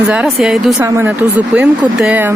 Зараз я йду саме на ту зупинку, де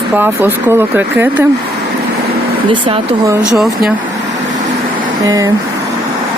впав осколок ракети 10 жовтня. Е,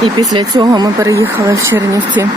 І після цього ми переїхали в Чернівці.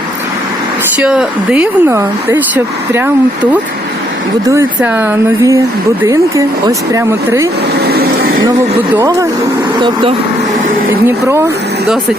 Що дивно, те, що прямо тут будуються нові будинки, ось прямо три новобудови. Тобто Дніпро досить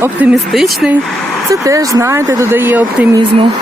оптимістичний. Це теж, знаєте, додає оптимізму.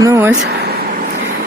Ну ось.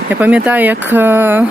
Я пам'ятаю, як е,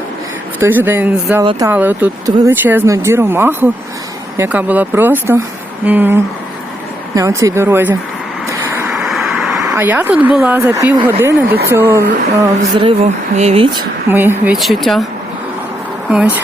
в той же день залатали отут величезну діромаху, яка була просто на оцій дорозі. А я тут була за півгодини до цього е, взриву. Уявіть мої відчуття. Ось.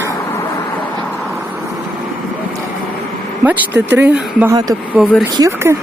Бачите, три багатоповерхівки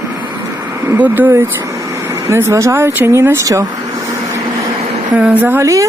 будують, незважаючи ні на що. Е, Взагалі,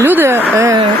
люди е,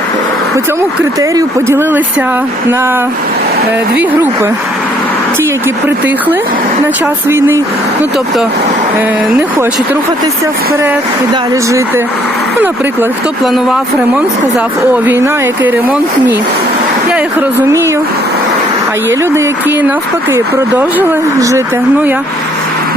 по цьому критерію поділилися на е, дві групи. Ті, які притихли на час війни, ну тобто е, не хочуть рухатися вперед і далі жити. Ну, наприклад, хто планував ремонт, сказав, о, війна, який ремонт, ні. Я їх розумію. А є люди, які навпаки продовжили жити. Ну я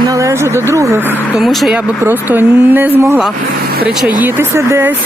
належу до других, тому що я би просто не змогла причаїтися десь.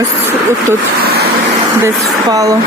Ось тут десь впало.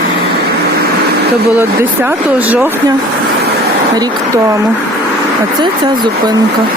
Це було 10 жовтня рік тому. А це ця зупинка.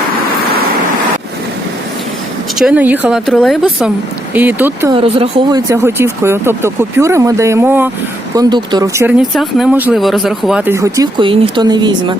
Щойно їхала тролейбусом, і тут розраховується готівкою. Тобто купюри ми даємо кондуктору. В Чернівцях неможливо розрахуватись готівкою і ніхто не візьме.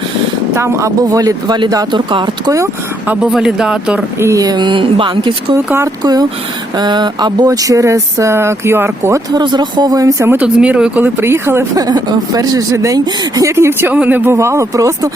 Там або валі- валідатор карткою, або валідатор і банківською карткою, е, або через е, QR-код розраховуємося. Ми тут з мірою, коли приїхали в перший же день, як ні в чому не бувало, просто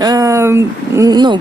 е, ну,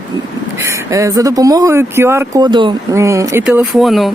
За допомогою QR-коду і телефону.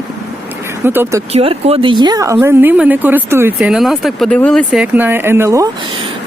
Ну, тобто QR-коди є, але ними не користуються. І на нас так подивилися, як на НЛО,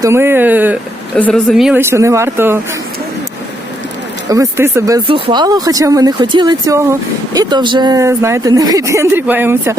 то ми зрозуміли, що не варто вести себе зухвало, хоча ми не хотіли цього. І то вже, знаєте, не випендрюємося,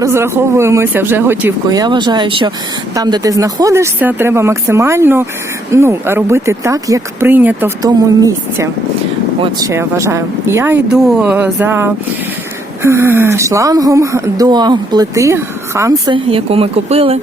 розраховуємося вже готівкою. Я вважаю, що там, де ти знаходишся, треба максимально ну, робити так, як прийнято в тому місці. От що я вважаю. Я йду за е, шлангом до плити Ханси, яку ми купили,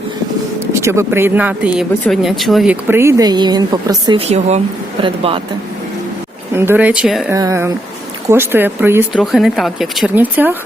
щоб приєднати її, бо сьогодні чоловік прийде і він попросив його придбати. До речі, е, коштує проїзд трохи не так, як в Чернівцях.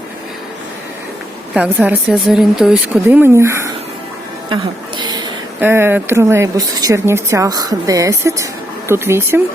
Так, зараз я зорієнтуюсь, куди мені. Ага. Е, тролейбус в Чернівцях 10, тут 8,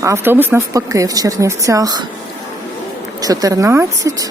а автобус навпаки в Чернівцях 14,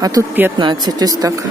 а тут 15, ось так.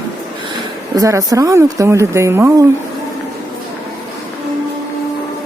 Зараз ранок, тому людей мало.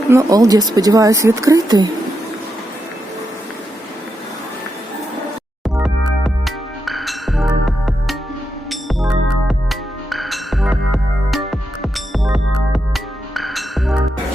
Ну, Олді, сподіваюсь, відкритий.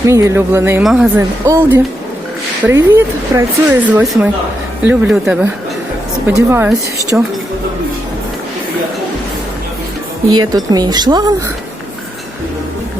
Мій улюблений магазин Олді. Привіт! Працюю з восьми. Люблю тебе. Сподіваюсь, що є тут мій шланг.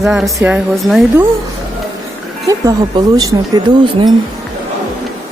Зараз я його знайду і благополучно піду з ним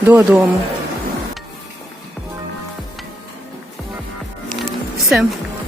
додому. Все,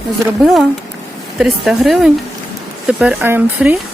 зробила 300 гривень. Тепер I am free.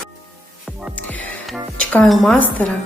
Чекаю мастера.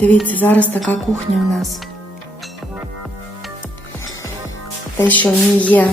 Дивіться, зараз така кухня у нас. Те, що в ній є.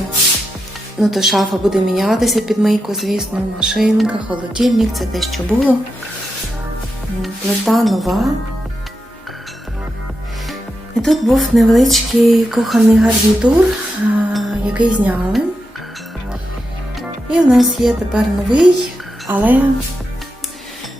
Ну, то шафа буде мінятися під мийку, звісно, машинка, холодильник, це те, що було. Плита нова. І тут був невеличкий кухонний гарнітур, який зняли. І в нас є тепер новий, але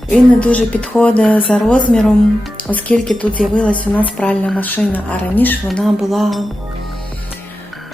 він не дуже підходить за розміром, оскільки тут з'явилась у нас пральна машина, а раніше вона була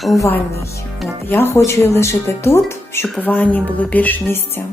у ванній. От, я хочу її лишити тут, щоб у ванні було більше місця.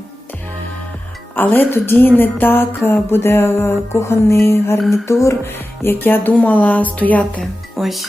Але тоді не так е, буде е, кухонний гарнітур, як я думала стояти. Ось.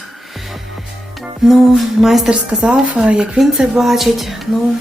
Ну, майстер сказав, як він це бачить. Ну,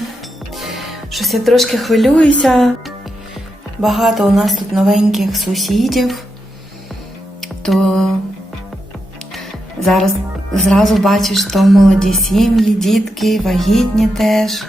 щось я трошки хвилююся. Багато у нас тут новеньких сусідів, то зараз зразу бачиш, що молоді сім'ї, дітки, вагітні теж.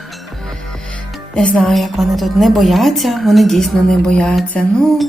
Не знаю, як вони тут не бояться, вони дійсно не бояться. Ну,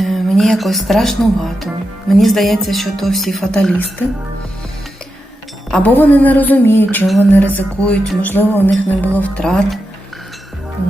е, мені якось страшнувато. Мені здається, що то всі фаталісти. Або вони не розуміють, чим вони ризикують, можливо, у них не було втрат.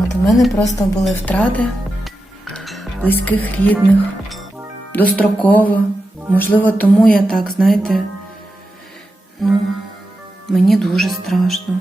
От у мене просто були втрати близьких рідних, достроково. Можливо, тому я так, знаєте, ну, мені дуже страшно.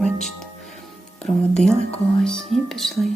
Бачите, проводили когось і пішли.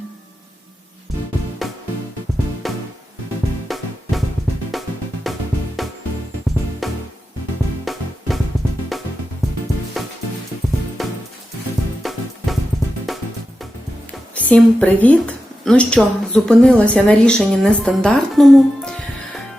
Всім привіт! Ну що, зупинилася на рішенні нестандартному.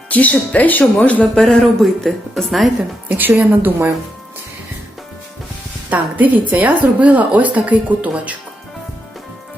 Тішить те, що можна переробити. Знаєте, якщо я надумаю. Так, дивіться, я зробила ось такий куточок.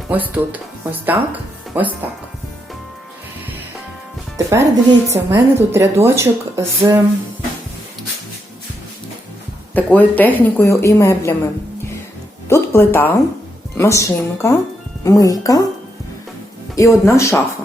Ось тут. Ось так, ось так. Тепер дивіться, в мене тут рядочок з такою технікою і меблями. Тут плита, машинка, мийка і одна шафа.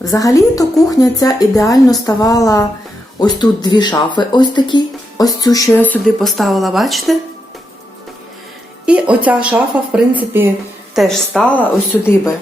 Взагалі-то кухня ця ідеально ставала ось тут дві шафи, ось такі. Ось цю, що я сюди поставила, бачите? І оця шафа, в принципі, теж стала ось сюди би.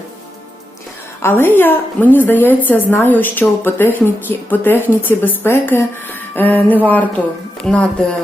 Але я, мені здається, знаю, що по техніці, по техніці безпеки е, не варто над е,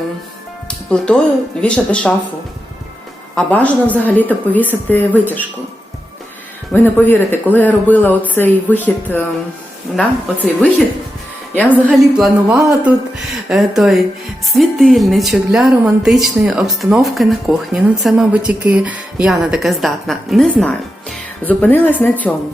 плитою вішати шафу. А бажано взагалі-то повісити витяжку. Ви не повірите, коли я робила оцей вихід, е, да, оцей вихід, я взагалі планувала тут е, той світильничок для романтичної обстановки на кухні. Ну, це, мабуть, тільки я на таке здатна. Не знаю. Зупинилась на цьому.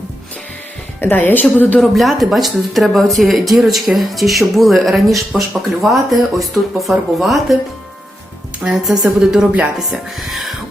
Да, я ще буду доробляти, бачите, тут треба оці дірочки, ті, що були раніше пошпаклювати, ось тут пофарбувати. Е, Це все буде дороблятися.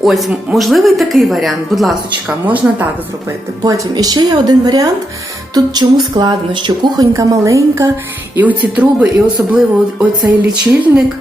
Ось, можливий такий варіант, будь ласочка, можна так зробити. Потім і ще є один варіант. Тут чому складно, що кухонька маленька, і оці труби, і особливо оцей лічильник,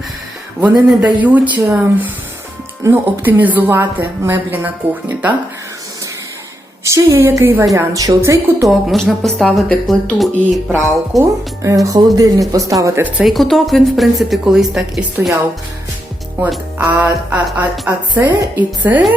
вони не дають е, ну, оптимізувати меблі на кухні, так? Ще є який варіант, що у цей куток можна поставити плиту і пралку, е, холодильник поставити в цей куток, він, в принципі, колись так і стояв. От, а, а, а, а це і це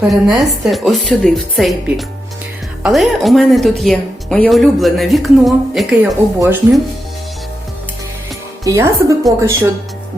перенести ось сюди, в цей бік. Але у мене тут є моє улюблене вікно, яке я обожнюю. І я себе поки що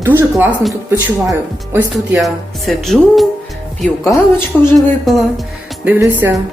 дуже класно тут почуваю. Ось тут я сиджу, п'ю кавочку вже випила, дивлюся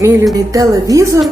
мій любий телевізор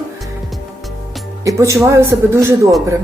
і почуваю себе дуже добре.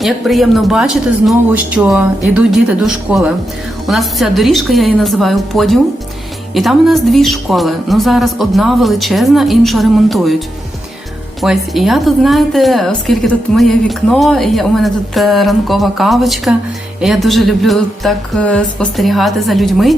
Як приємно бачити знову, що йдуть діти до школи. У нас ця доріжка, я її називаю подіум, і там у нас дві школи. Ну зараз одна величезна, інша ремонтують. Ось, і я тут, знаєте, оскільки тут моє вікно, і у мене тут е, ранкова кавочка, і я дуже люблю так е, спостерігати за людьми.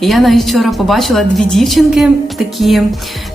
І я навіть вчора побачила дві дівчинки, такі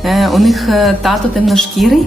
е, у них тато темношкірий,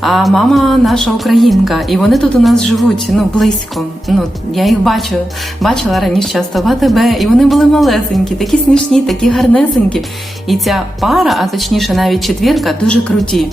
а мама наша українка. І вони тут у нас живуть ну близько. Ну я їх бачу, бачила раніше часто в АТБ, і вони були малесенькі, такі смішні, такі гарнесенькі. І ця пара, а точніше навіть четвірка, дуже круті.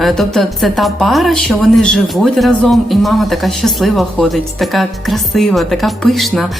Е, Тобто це та пара, що вони живуть разом, і мама така щаслива ходить, така красива, така пишна.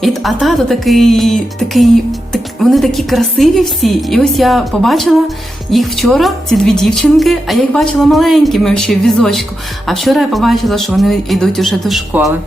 І, а тато такий, такий, так, вони такі красиві всі. І ось я побачила їх вчора, ці дві дівчинки, а я їх бачила маленькими ще в візочку. А вчора я побачила, що вони йдуть уже до школи.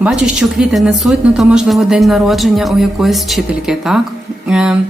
Бачу, що квіти несуть, ну то можливо день народження у якоїсь вчительки, так? Е,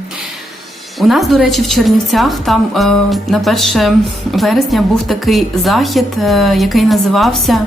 у нас, до речі, в Чернівцях там е, на 1 вересня був такий захід, е, який називався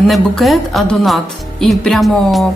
не букет, а донат. І прямо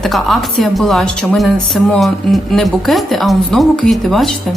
така акція була, що ми несемо не букети, а он знову квіти, бачите?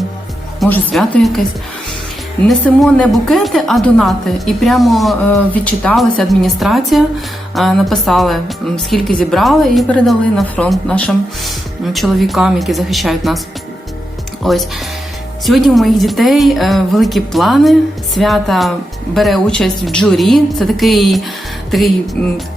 Може, свято якесь. Несемо не букети, а донати. І прямо е, відчиталася адміністрація, е, написали, скільки зібрали, і передали на фронт нашим чоловікам, які захищають нас. Ось. Сьогодні у моїх дітей е, великі плани. Свята бере участь в журі. Це такий, такий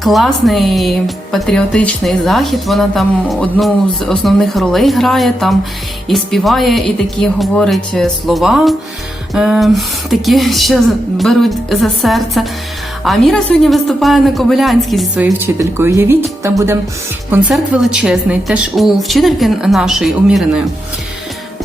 класний патріотичний захід. Вона там одну з основних ролей грає, там і співає, і такі говорить е, слова, е, такі, що беруть за серце. А Міра сьогодні виступає на Кобилянській зі своєю вчителькою. Явіть, там буде концерт величезний, теж у вчительки нашої, у Міриної.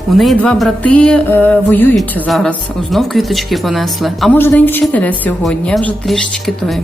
У неї два брати е, воюють зараз. Знов квіточки понесли. А може день вчителя сьогодні? Я вже трішечки той.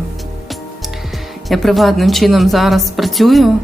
Я приватним чином зараз працюю,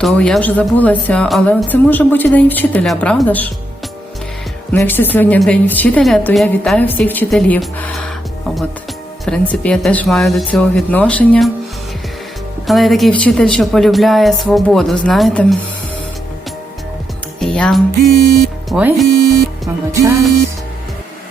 то я вже забулася, але це може бути день вчителя, правда ж? Ну, якщо сьогодні день вчителя, то я вітаю всіх вчителів. От, в принципі, я теж маю до цього відношення. Але я такий вчитель, що полюбляє свободу, знаєте. І я. Ой, вибачаюсь.